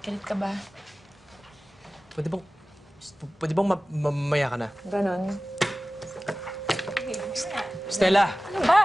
Galit ka ba? Pwede bang... Pwede bang ma- mamaya ka na? Ganon. Stella! Ano ba?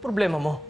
Problema mo.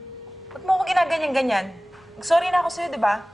Ba't mo ako ginaganyan-ganyan? Sorry na ako sa'yo, di ba?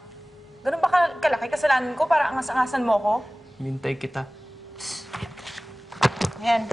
Ganun ba ka- kalaki kasalanan ko para angas-angasan mo ako? Mintay kita. Ayan.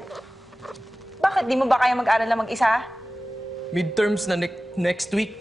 Bakit? Di mo ba kaya mag-aral na mag-isa? Midterms na ne- next week.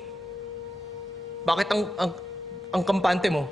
Bakit ang, ang, ang kampante mo?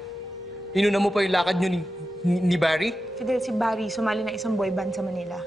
Inuna mo pa yung lakad nyo ni, ni, ni Barry? Fidel, si Barry sumali na isang boy band sa Manila.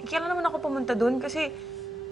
Eh, kailan naman ako pumunta doon kasi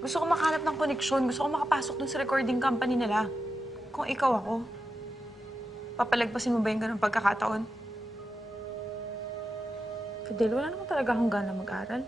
gusto ko makahanap ng koneksyon. Gusto ko makapasok doon sa recording company nila. Kung ikaw ako, papalagpasin mo ba yung ganung pagkakataon? Fidel, wala naman talaga akong gana mag-aral.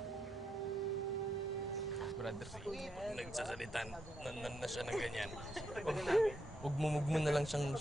Brother, pag nagsasalita na, na, na siya ng ganyan, huwag, huwag mo, huwag mo na lang siyang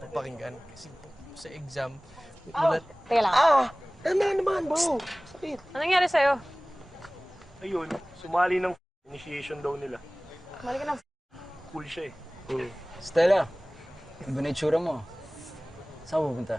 papakinggan. Kasi sa exam, wala, Teka lang. Ah! Tama naman, bro. Sakit. Anong nangyari sa'yo? Ayun, sumali ng initiation daw nila. Mali ka ng Cool siya eh. Stella, ano ba na itsura mo? Saan ka pupunta?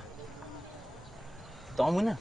Ito ka muna.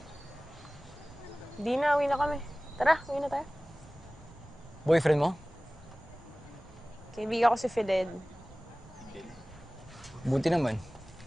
Di na, uwi na kami. Tara, uwi na tayo. Boyfriend mo? Kaibigan ko si Fidel. Buti naman.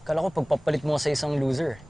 Kala ko pagpapalit mo sa isang loser.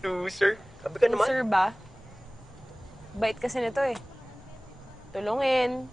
Loser? Sabi ka naman. Sir ba? Bait kasi nito eh. Tulungin,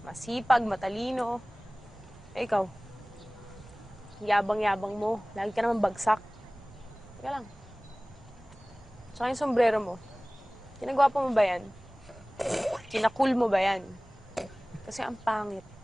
masipag, matalino. Eh, ikaw, yabang-yabang mo. Lagi ka naman bagsak. Teka lang. Tsaka yung sombrero mo. Kinagwapo mo ba yan? Kinakul mo ba yan? Kasi ang pangit.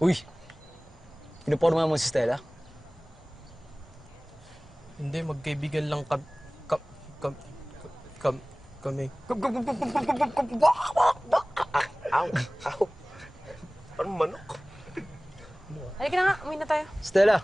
Uy! Pinuporma mo si Stella? hindi, magkaibigan lang kam, kam, kam, kam, kami. Aw, aw. Parang manok. Halika na nga, uwi na tayo. Stella!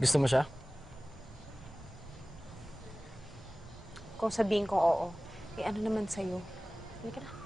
Gusto mo siya? Kung sabihin ko oo, eh ano naman sa'yo? Halika na.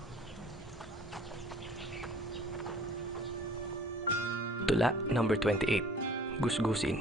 Tula number 28. Gusgusin.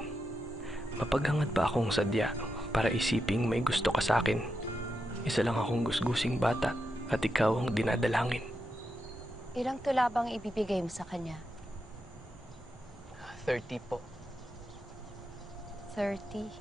Mapaghangad ba akong sadya para isiping may gusto ka sa akin? Isa lang akong gusgusing bata at ikaw ang dinadalangin. Ilang tula bang ibibigay mo sa kanya? 30 po. 30.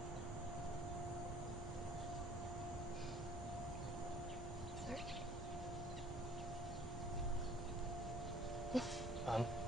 Ma'am?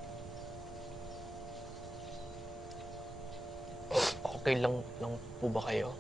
Okay lang, lang po ba kayo?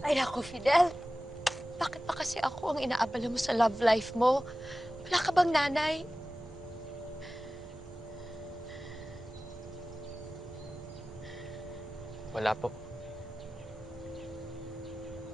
Ay naku, Fidel. Bakit pa kasi ako ang inaabala mo sa love life mo? Wala ka bang nanay? Wala po.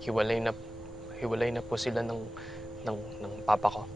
Hiwalay na, hiwalay na po sila ng, ng, ng papa ko.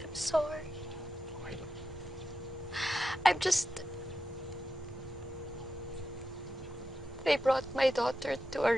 I'm sorry. I'm just... They brought my daughter to a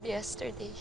yesterday.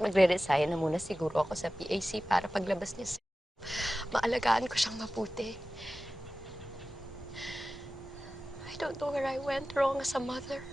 Magre-resign na muna siguro ako sa PAC para paglabas niya sa... Maalagaan ko siyang mabuti. I don't know where I went wrong as a mother.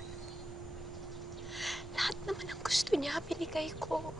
Lahat naman ang gusto niya, binigay ko.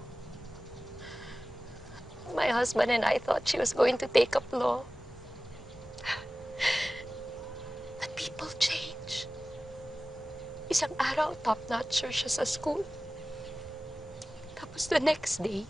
My husband and I thought she was going to take up law. But people change. Isang araw, top-notcher siya sa school. Tapos the next day,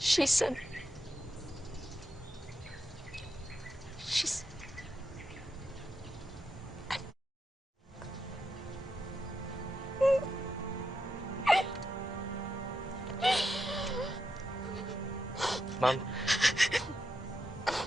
she's an... Ma'am,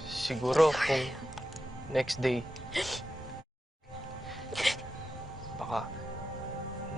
siguro kung next day, baka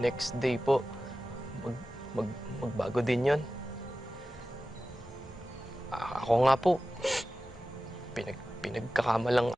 next day po, mag, mag, magbago din yon. Ako nga po, pinag, pinagkakamalang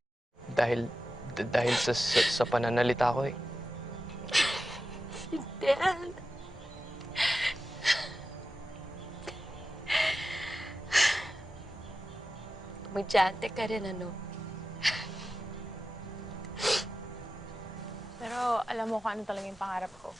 dahil dahil sa, sa, sa pananalita ko eh. Fidel. Estudyante ka rin, ano? Pero alam mo kung ano talaga yung pangarap ko.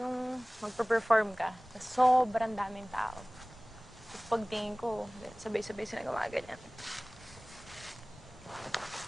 Yung magpe-perform ka sa sobrang daming tao. Tapos pagtingin ko, sabay-sabay sila gumaganyan.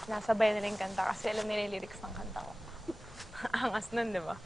Nasabay na rin kanta kasi alam nila yung lyrics ng kanta ko. Angas nun, di ba?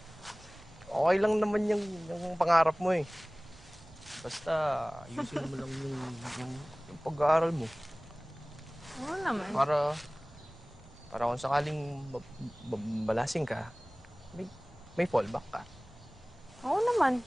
Okay lang naman yung, yung pangarap mo eh. Basta ayusin mo lang yung, yung, yung pag-aaral mo. Oo naman. Para, para kung sakaling ba- ba- balasing ka, may, may fallback ka. Oo naman.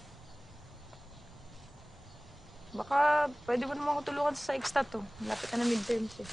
Baka pwede mo naman ako tulungan sa extra to. Malapit na na midterms eh.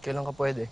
Kailan ka pwede?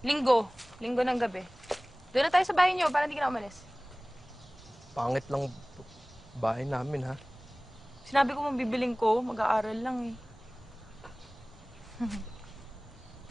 Linggo. Linggo ng gabi. Doon na tayo sa bahay niyo para hindi ka na umalis. Pangit lang bahay namin ha. Sinabi ko mabibiling ko, mag-aaral lang eh.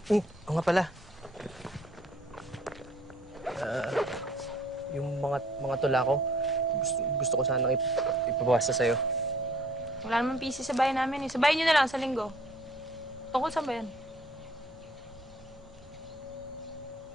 Hmm, oo nga pala. Ah, yung mga mga tula ko, gusto, gusto ko sanang ip, ipabasa sa'yo. Wala naman PC sa bahay namin eh. Sa bahay niyo na lang sa linggo. Tungkol saan ba yan?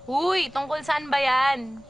Uy, tungkol saan ba yan?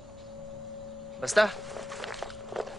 Basta,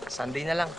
Sunday na lang.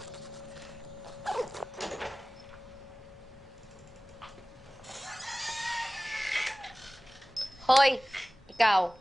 Hoy, ikaw.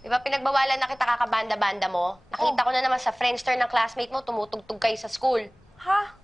Di ba pinagbawalan na kita kakabanda-banda mo? Nakita ko na naman sa Friendster ng classmate mo, tumutugtog kayo sa school. Ha?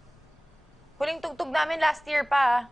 Huling tugtog namin last year pa ah.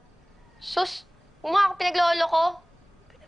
Sus, mga ako pinaglolo ko.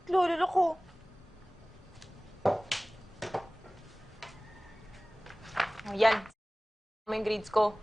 Lolo ko. Oh, yan. Mo yung grades ko.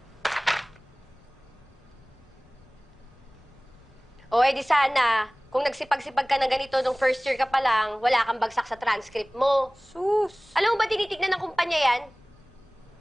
O eh di sana, kung nagsipag-sipag ka na ganito nung first year ka pa lang, wala kang bagsak sa transcript mo. Sus! Alam mo ba tinitignan ng kumpanya yan?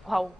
Wow.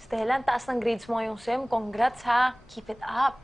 Stella, ang taas ng grades mo ngayong SEM. Congrats ha. Keep it up.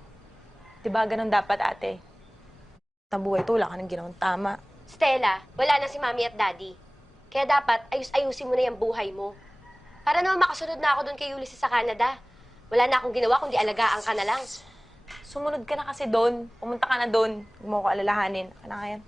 Diba ganun dapat ate? Sa buhay to, wala ka nang ginawang tama. Stella, wala na si mami at daddy. Kaya dapat, ayus-ayusin mo na yung buhay mo. Para naman makasunod na ako doon kay Ulysses sa Canada. Wala na akong ginawa kundi alagaan ka na lang. Sumunod ka na kasi doon. Pumunta ka na doon. Huwag mo ko alalahanin. Ano yan?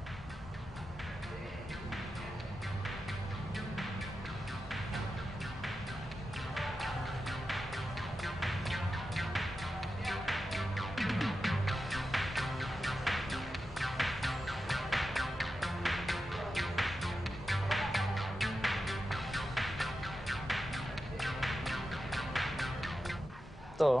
Ito,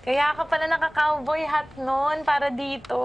Kaya ka pala naka-cowboy hat noon para dito.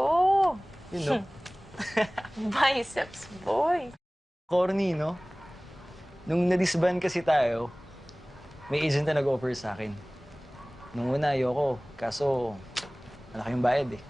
you know, Biceps boy. corny, no? Nung nadisband kasi tayo, may agent na nag-offer sa akin. Nung una, ayoko. Kaso, malaki yung bayad eh.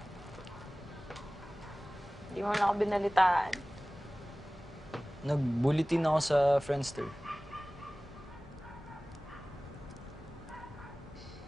Hindi mo na ako binalitaan. Nag-bulletin ako sa Friendster.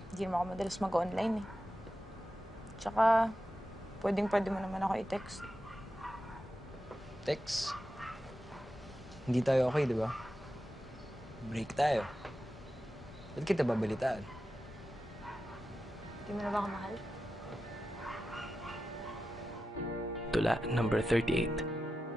Hindi naman ako madalas mag-online eh. Tsaka, pwedeng pwede mo naman ako i-text. Text. Hindi tayo okay, di ba? Break tayo. Ba't kita babalitaan? Hindi mo na ba ako mahal? Tula number 38.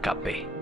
Kape.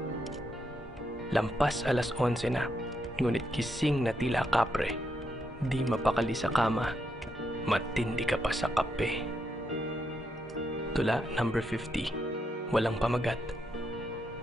Lampas alas 11 na, ngunit kising na tila kapre. Di mapakali sa kama, matindi ka pa sa kape. Tula number 50. Walang pamagat.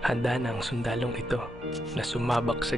Handa na ang sundalong ito na sumabak sa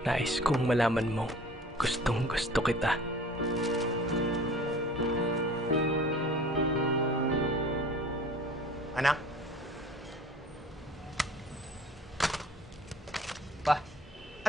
Nais kong malaman mo, gustong gusto kita. Anak?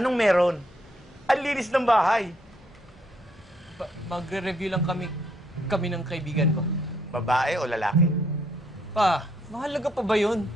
Anong meron? Ang linis ng bahay. Ba- magre-review lang kami, kami ng kaibigan ko. Babae o lalaki? Pa, mahalaga pa ba yun?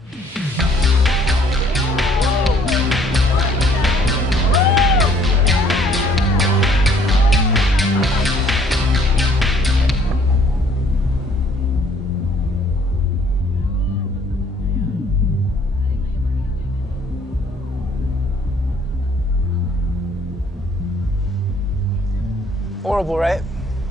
Right?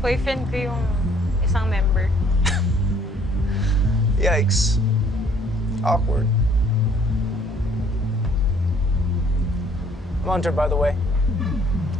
Boyfriend ko yung isang member. Yikes. Awkward. I'm Hunter, by the way.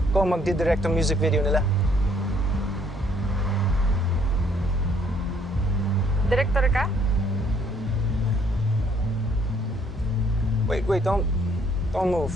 Ako ang magdidirect ng music video nila. Director ka? Wait, wait, don't, don't move.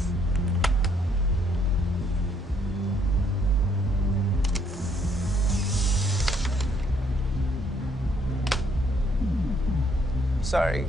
Sorry.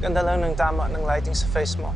Ganda lang ng tama ng lighting sa face mo.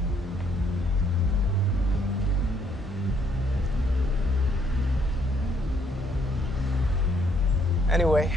Anyway,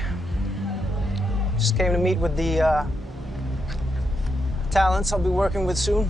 just came to meet with the uh, talents I'll be working with soon.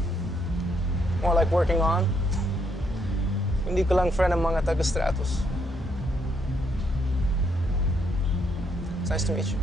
More like working on. Hindi ko lang friend ang mga taga-Stratos. It's nice to meet you.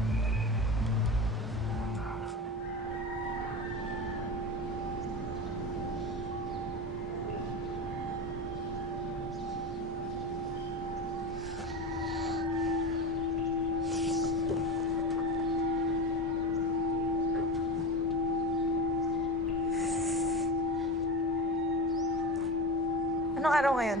Araw ngayon?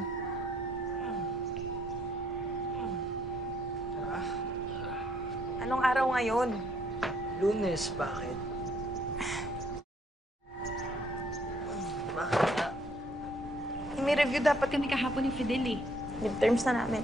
Anong araw ngayon? Lunes, bakit? Eh, may review dapat kami kahapon ni Fidel eh. Midterms na namin.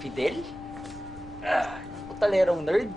Fidel? Ah, Talerong nerd?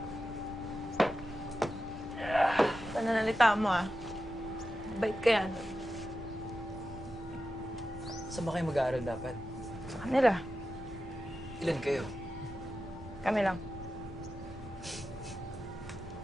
Pananalita mo ah. Bait ka yan. Saan ba kayo mag-aaral dapat? Sa kanila. Ilan kayo? Kami lang.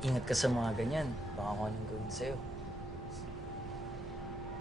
Ingat ka sa mga ganyan. Baka kung anong gawin sa'yo.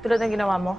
Tulad ng ginawa mo.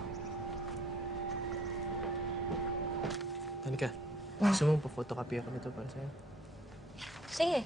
Tanika, gusto mo pa-photocopy ako nito para sa'yo? Sige.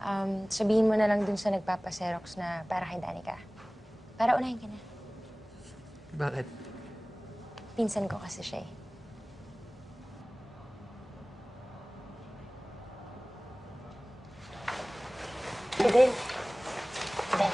Um, sabihin mo na lang dun sa nagpapaserox na para kay Danica. Para unahin ka na. Bakit? Pinsan ko kasi siya eh. Fidel. Fidel.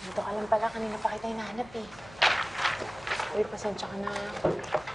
Dito ka lang pala. Kanina pa kita hinahanap eh. Uy, pasensya ka na.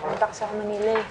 Pumunta kasi ako Manila eh.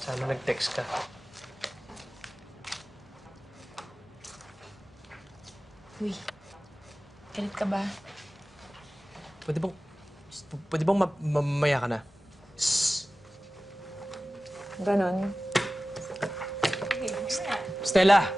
Sana nag-text ka. Uy, galit ka ba? Pwede bang... Pwede bang ma- mamaya ka na? Ganon. Stella!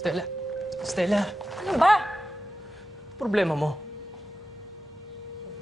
Stella! Stella! Ano ba? Problema mo?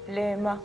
Problema.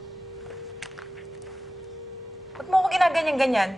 Ba't mo ako ginaganyan-ganyan?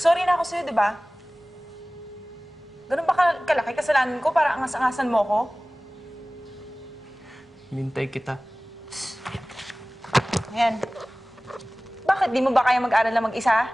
Sorry na ako sa'yo, di ba? Ganun ba ka- kalaki kasalanan ko para angas-angasan mo ko? Hinintay kita. Ayan. Bakit di mo ba kaya mag-aral na mag-isa?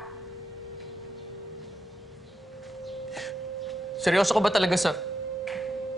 Seryoso ka ba talaga sa...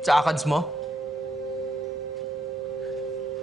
sa ACADS mo?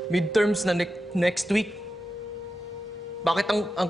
Midterms na ne- next week. Bakit ang, ang,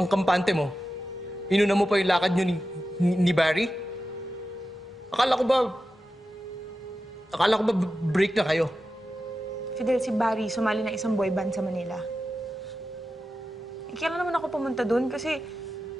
ang kampante mo? Inuna mo pa yung lakad nyo ni, ni, ni Barry? Akala ko ba... Akala ko ba break na kayo? Fidel, si Barry sumali na isang boy band sa Manila. Eh, kaya naman ako pumunta doon kasi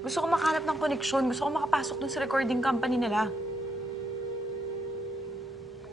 gusto ko makahanap ng koneksyon. Gusto ko makapasok doon sa recording company nila.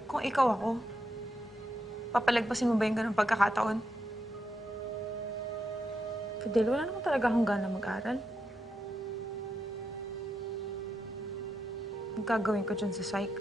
Kung ikaw ako, papalagpasin mo ba yung ganung pagkakataon? Fidel, wala naman talaga akong gana mag-aral. Gagawin ko dyan sa psych.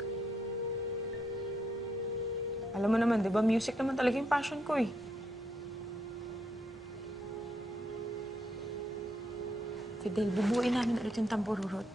Alam mo naman, di ba, music naman talaga yung passion ko eh. Fidel, bubuin namin ulit yung tambururot.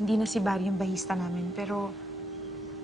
Hindi na si Barry yung bahista namin, pero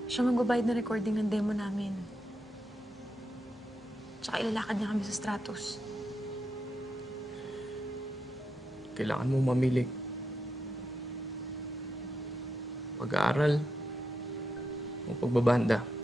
siya magbabayad na recording ng demo namin. Tsaka ilalakad niya kami sa Stratos. Kailangan mo mamili. Pag-aaral, o pagbabanda.